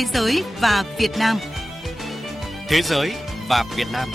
Thế giới và Việt Nam. Thế giới và Việt Nam.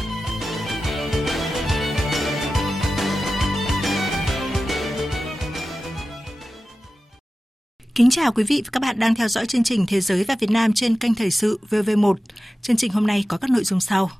Kính chào quý vị và các bạn đang theo dõi chương trình Thế giới và Việt Nam trên kênh Thời sự VV1. Chương trình hôm nay có các nội dung sau.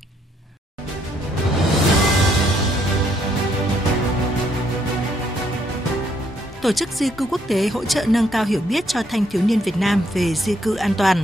Tổ chức di cư quốc tế hỗ trợ nâng cao hiểu biết cho thanh thiếu niên Việt Nam về di cư an toàn.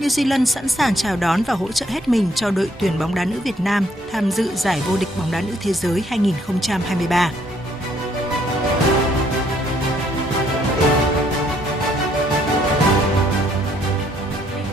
New Zealand sẵn sàng chào đón và hỗ trợ hết mình cho đội tuyển bóng đá nữ Việt Nam tham dự giải vô địch bóng đá nữ thế giới 2023.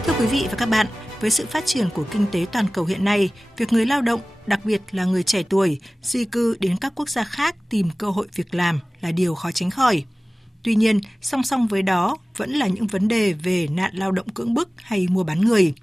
Thưa quý vị và các bạn, với sự phát triển của kinh tế toàn cầu hiện nay, việc người lao động, đặc biệt là người trẻ tuổi, di cư đến các quốc gia khác tìm cơ hội việc làm là điều khó tránh khỏi. Tuy nhiên, song song với đó vẫn là những vấn đề về nạn lao động cưỡng bức hay mua bán người.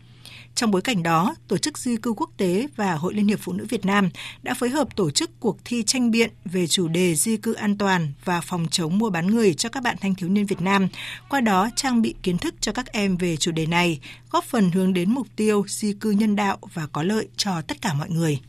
Trong bối cảnh đó, Tổ chức Di cư Quốc tế và Hội Liên hiệp Phụ nữ Việt Nam đã phối hợp tổ chức cuộc thi tranh biện về chủ đề di cư an toàn và phòng chống mua bán người cho các bạn thanh thiếu niên Việt Nam, qua đó trang bị kiến thức cho các em về chủ đề này, góp phần hướng đến mục tiêu di cư nhân đạo và có lợi cho tất cả mọi người.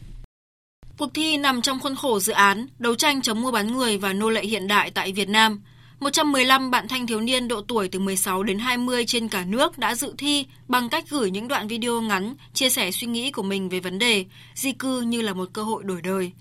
Cuộc thi nằm trong khuôn khổ dự án đấu tranh chống mua bán người và nô lệ hiện đại tại Việt Nam – 115 bạn thanh thiếu niên độ tuổi từ 16 đến 20 trên cả nước đã dự thi bằng cách gửi những đoạn video ngắn chia sẻ suy nghĩ của mình về vấn đề di cư như là một cơ hội đổi đời.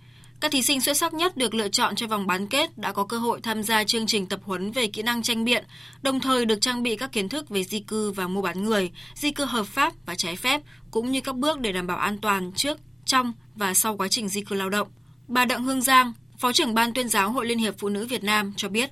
Các thí sinh xuất sắc nhất được lựa chọn cho vòng bán kết đã có cơ hội tham gia chương trình tập huấn về kỹ năng tranh biện, đồng thời được trang bị các kiến thức về di cư và mua bán người, di cư hợp pháp và trái phép, cũng như các bước để đảm bảo an toàn trước, trong và sau quá trình di cư lao động. Bà Đặng Hương Giang, Phó trưởng Ban tuyên giáo Hội Liên hiệp Phụ nữ Việt Nam cho biết.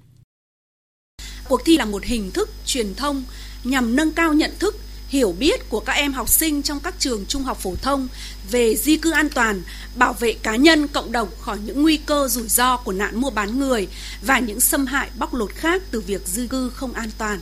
Cuộc thi là một hình thức truyền thông nhằm nâng cao nhận thức, hiểu biết của các em học sinh trong các trường trung học phổ thông về di cư an toàn, bảo vệ cá nhân, cộng đồng khỏi những nguy cơ rủi ro của nạn mua bán người và những xâm hại bóc lột khác từ việc di cư không an toàn.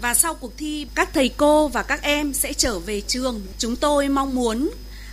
Và sau cuộc thi, các thầy cô và các em sẽ trở về trường. Chúng tôi mong muốn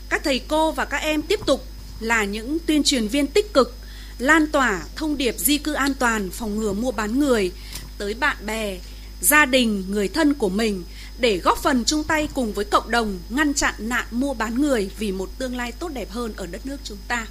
các thầy cô và các em tiếp tục là những tuyên truyền viên tích cực, lan tỏa thông điệp di cư an toàn, phòng ngừa mua bán người, tới bạn bè, gia đình, người thân của mình để góp phần chung tay cùng với cộng đồng ngăn chặn nạn mua bán người vì một tương lai tốt đẹp hơn ở đất nước chúng ta.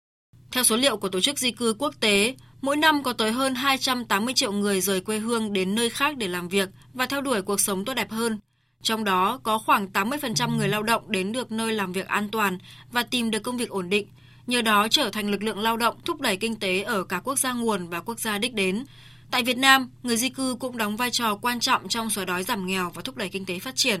Theo số liệu của Tổ chức Di cư Quốc tế, mỗi năm có tới hơn 280 triệu người rời quê hương đến nơi khác để làm việc và theo đuổi cuộc sống tốt đẹp hơn. Trong đó có khoảng 80% người lao động đến được nơi làm việc an toàn và tìm được công việc ổn định, nhờ đó trở thành lực lượng lao động thúc đẩy kinh tế ở cả quốc gia nguồn và quốc gia đích đến, Tại Việt Nam, người di cư cũng đóng vai trò quan trọng trong xóa đói giảm nghèo và thúc đẩy kinh tế phát triển.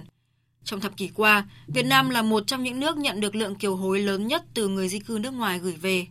Trong thập kỷ qua, Việt Nam là một trong những nước nhận được lượng kiều hối lớn nhất từ người di cư nước ngoài gửi về.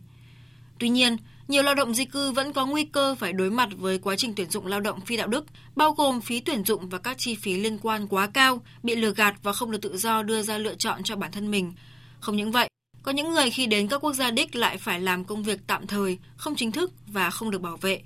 Tuy nhiên, nhiều lao động di cư vẫn có nguy cơ phải đối mặt với quá trình tuyển dụng lao động phi đạo đức, bao gồm phí tuyển dụng và các chi phí liên quan quá cao, bị lừa gạt và không được tự do đưa ra lựa chọn cho bản thân mình. Không những vậy, có những người khi đến các quốc gia đích lại phải làm công việc tạm thời, không chính thức và không được bảo vệ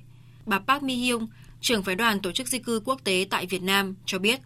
bà Park Mi Hyung, trưởng phái đoàn tổ chức di cư quốc tế tại Việt Nam cho biết.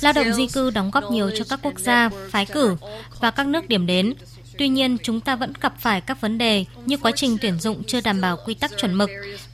Lao động di cư đóng góp nhiều cho các quốc gia, phái cử và các nước điểm đến. Tuy nhiên, chúng ta vẫn gặp phải các vấn đề như quá trình tuyển dụng chưa đảm bảo quy tắc chuẩn mực,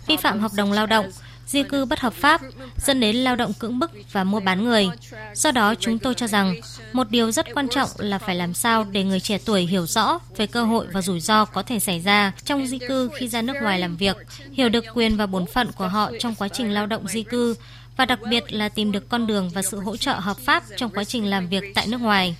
vi phạm hợp đồng lao động, di cư bất hợp pháp, dẫn đến lao động cưỡng bức và mua bán người. Do đó, chúng tôi cho rằng một điều rất quan trọng là phải làm sao để người trẻ tuổi hiểu rõ về cơ hội và rủi ro có thể xảy ra trong di cư khi ra nước ngoài làm việc, hiểu được quyền và bổn phận của họ trong quá trình lao động di cư và đặc biệt là tìm được con đường và sự hỗ trợ hợp pháp trong quá trình làm việc tại nước ngoài.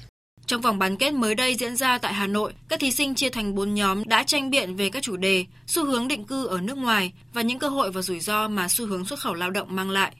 Trong vòng bán kết mới đây diễn ra tại Hà Nội, các thí sinh chia thành 4 nhóm đã tranh biện về các chủ đề, xu hướng định cư ở nước ngoài và những cơ hội và rủi ro mà xu hướng xuất khẩu lao động mang lại.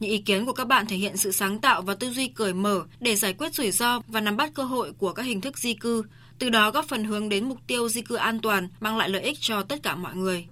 Những ý kiến của các bạn thể hiện sự sáng tạo và tư duy cởi mở để giải quyết rủi ro và nắm bắt cơ hội của các hình thức di cư, từ đó góp phần hướng đến mục tiêu di cư an toàn mang lại lợi ích cho tất cả mọi người.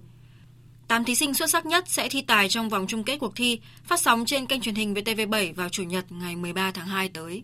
8 thí sinh xuất sắc nhất sẽ thi tài trong vòng chung kết cuộc thi, phát sóng trên kênh truyền hình VTV7 vào Chủ nhật ngày 13 tháng 2 tới.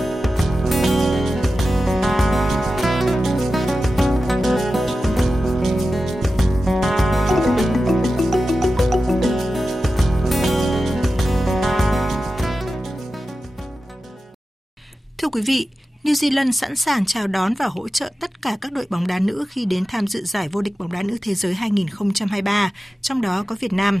Quý vị, New Zealand sẵn sàng chào đón và hỗ trợ tất cả các đội bóng đá nữ khi đến tham dự giải vô địch bóng đá nữ thế giới 2023, trong đó có Việt Nam.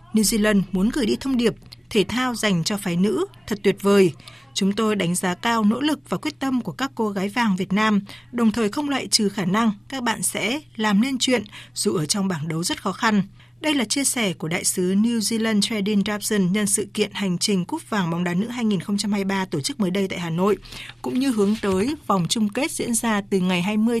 New Zealand muốn gửi đi thông điệp thể thao dành cho phái nữ thật tuyệt vời. Chúng tôi đánh giá cao nỗ lực và quyết tâm của các cô gái vàng Việt Nam, đồng thời không loại trừ khả năng các bạn sẽ làm nên chuyện dù ở trong bảng đấu rất khó khăn. Đây là chia sẻ của đại sứ New Zealand Trading Dobson nhân sự kiện hành trình cúp vàng bóng đá nữ 2023 tổ chức mới đây tại Hà Nội, cũng như hướng tới vòng chung kết diễn ra từ ngày 20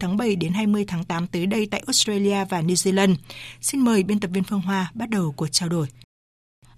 tháng 7 đến 20 tháng 8 tới đây tại Australia và New Zealand. Xin mời biên tập viên Phương Hoa bắt đầu cuộc trao đổi.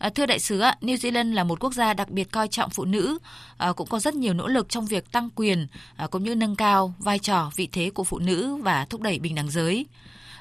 À, thưa đại sứ, New Zealand là một quốc gia đặc biệt coi trọng phụ nữ, à, cũng có rất nhiều nỗ lực trong việc tăng quyền à, cũng như nâng cao vai trò, vị thế của phụ nữ và thúc đẩy bình đẳng giới.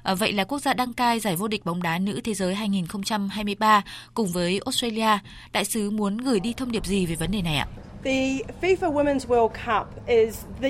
À, vậy là quốc gia đăng cai giải vô địch bóng đá nữ thế giới 2023 cùng với Australia, đại sứ muốn gửi đi thông điệp gì về vấn đề này ạ? The FIFA Women's World Cup is the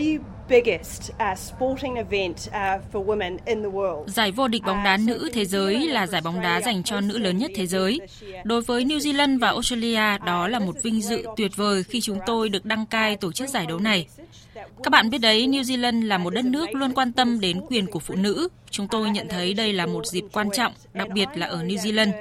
Giải vô địch bóng đá uh, nữ thế giới là giải bóng đá dành cho nữ lớn nhất thế giới. Đối với New Zealand và Australia, đó là một vinh dự tuyệt vời khi chúng tôi được đăng cai tổ chức giải đấu này. Các bạn biết đấy, New Zealand là một đất nước luôn quan tâm đến quyền của phụ nữ. Chúng tôi nhận thấy đây là một dịp quan trọng, đặc biệt là ở New Zealand.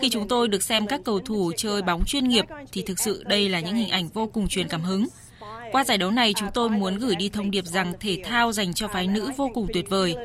Khi chúng tôi được xem các cầu thủ chơi bóng chuyên nghiệp thì thực sự đây là những hình ảnh vô cùng truyền cảm hứng. Qua giải đấu này, chúng tôi muốn gửi đi thông điệp rằng thể thao dành cho phái nữ vô cùng tuyệt vời.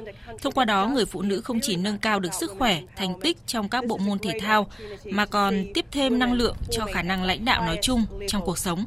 Thông qua đó, người phụ nữ không chỉ nâng cao được sức khỏe, thành tích trong các bộ môn thể thao, mà còn tiếp thêm năng lượng cho khả năng lãnh đạo nói chung trong cuộc sống.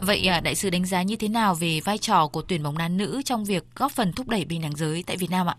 Vậy à, đại sứ đánh giá như thế nào về vai trò của tuyển bóng đá nữ trong việc góp phần thúc đẩy bình đẳng giới tại Việt Nam ạ?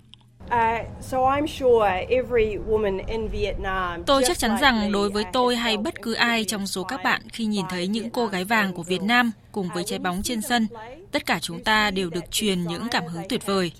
Tôi chắc chắn rằng đối với tôi hay bất cứ ai trong số các bạn khi nhìn thấy những cô gái vàng của Việt Nam cùng với trái bóng trên sân, tất cả chúng ta đều được truyền những cảm hứng tuyệt vời.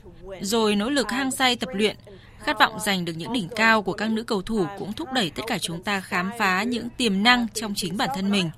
Rồi nỗ lực hăng say tập luyện, khát vọng giành được những đỉnh cao của các nữ cầu thủ cũng thúc đẩy tất cả chúng ta khám phá những tiềm năng trong chính bản thân mình.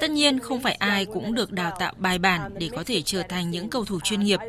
Tất nhiên không phải ai cũng được đào tạo bài bản để có thể trở thành những cầu thủ chuyên nghiệp.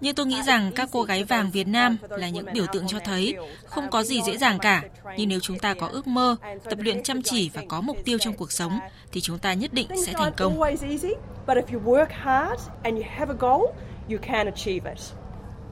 Nhưng tôi nghĩ rằng các cô gái vàng Việt Nam là những biểu tượng cho thấy không có gì dễ dàng cả. Nhưng nếu chúng ta có ước mơ, tập luyện chăm chỉ và có mục tiêu trong cuộc sống thì chúng ta nhất định sẽ thành công.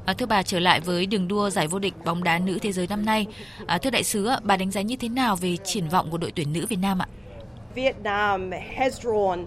À, thưa bà trở lại với đường đua giải vô địch bóng đá nữ thế giới năm nay. À, thưa đại sứ, bà đánh giá như thế nào về triển vọng của đội tuyển nữ Việt Nam ạ? Vietnam has drawn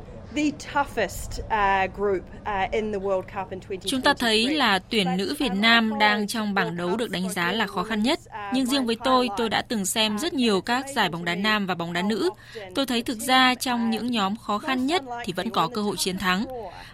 Chúng ta thấy là tuyển nữ Việt Nam đang trong bảng đấu được đánh giá là khó khăn nhất. Nhưng riêng với tôi, tôi đã từng xem rất nhiều các giải bóng đá nam và bóng đá nữ. Tôi thấy thực ra trong những nhóm khó khăn nhất thì vẫn có cơ hội chiến thắng.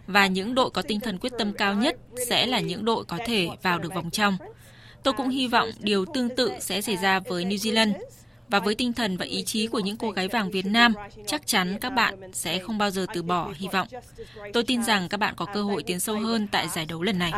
Và những đội có tinh thần quyết tâm cao nhất sẽ là những đội có thể vào được vòng trong. Tôi cũng hy vọng điều tương tự sẽ xảy ra với New Zealand. Và với tinh thần và ý chí của những cô gái vàng Việt Nam, chắc chắn các bạn sẽ không bao giờ từ bỏ hy vọng. Tôi tin rằng các bạn có cơ hội tiến sâu hơn tại giải đấu lần này.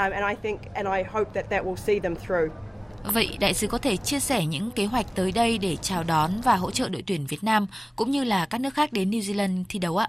Vậy đại sứ có thể chia sẻ những kế hoạch tới đây để chào đón và hỗ trợ đội tuyển Việt Nam cũng như là các nước khác đến New Zealand thi đấu ạ?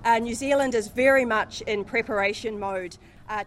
Uh, New Zealand is very much in preparation mode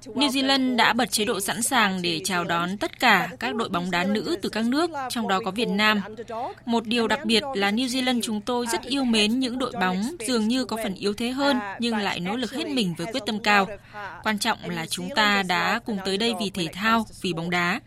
New Zealand đã bật chế độ sẵn sàng để chào đón tất cả các đội bóng đá nữ từ các nước, trong đó có Việt Nam. Một điều đặc biệt là New Zealand chúng tôi rất yêu mến những đội bóng dường như có phần yếu thế hơn nhưng lại nỗ lực hết mình với quyết tâm cao. Quan trọng là chúng ta đã cùng tới đây vì thể thao, vì bóng đá.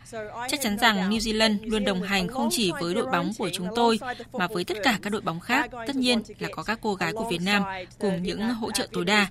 Chắc chắn rằng New Zealand luôn đồng hành không chỉ với đội bóng của chúng tôi mà với tất cả các đội bóng khác, tất nhiên là có các cô gái của Việt Nam cùng những hỗ trợ tối đa.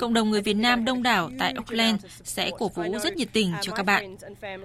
Cộng đồng người Việt Nam đông đảo tại Auckland Noel sẽ cổ vũ rất nhiệt tình cho các bạn.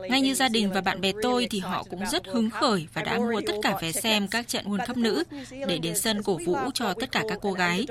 Ngay như gia đình và bạn bè tôi thì họ cũng rất hứng khởi và đã mua tất cả vé xem các trận World Cup nữ để đến sân cổ vũ cho tất cả các cô gái.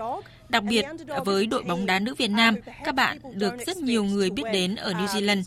Đặc biệt với đội bóng đá nữ Việt Nam, các bạn được rất nhiều người biết đến ở New Zealand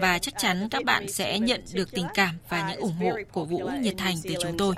và chắc chắn các bạn sẽ nhận được tình cảm và những ủng hộ cổ vũ nhiệt thành từ chúng tôi.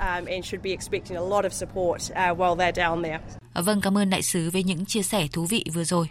Vâng, cảm ơn đại sứ với những chia sẻ thú vị vừa rồi.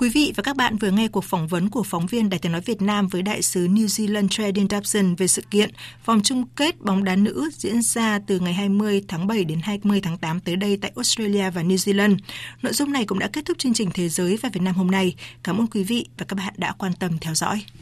Quý vị và các bạn vừa nghe cuộc phỏng vấn của phóng viên Đài tiếng nói Việt Nam với đại sứ New Zealand Trading Dobson về sự kiện vòng chung kết bóng đá nữ diễn ra từ ngày 20 tháng 7 đến 20 tháng 8 tới đây tại Australia và New Zealand. Nội dung này cũng đã kết thúc chương trình Thế giới và Việt Nam hôm nay. Cảm ơn quý vị và các bạn đã quan tâm theo dõi.